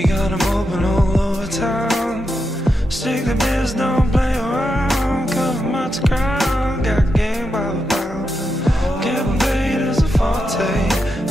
We got them open all over town. Stick the biz, don't play around. Cover much ground, got game by the pound. Getting paid is a forte.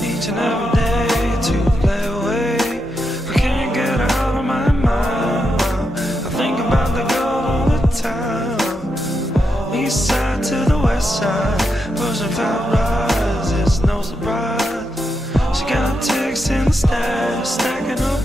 Each and every day to play away. I can't get out of my mind. I think about the girl all the time. East side to the west side, pushing five rise, It's no surprise. She got ticks in the stash, stacking up.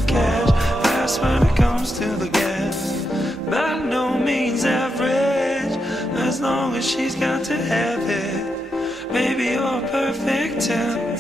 She's got to have it. Baby, you're perfect ten.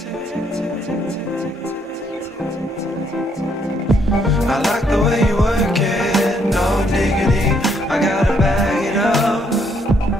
I like the way you work it, no diggity. I gotta bag it up.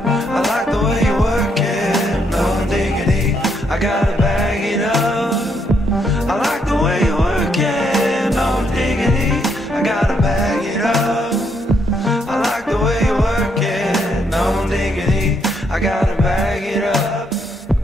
I like the way you work it, no diggity. I gotta diggity. I gotta bag it up.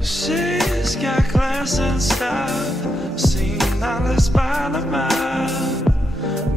She's got class and style, seen knowledge by the mile.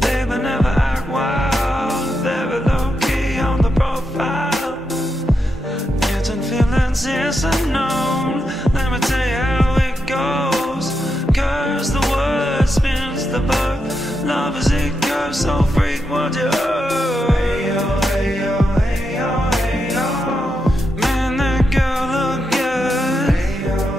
Baby, never act wild, very low key on the profile. Getting feelings is unknown.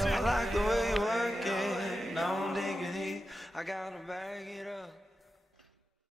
I like the way you work it, no diggity. I gotta bag it up.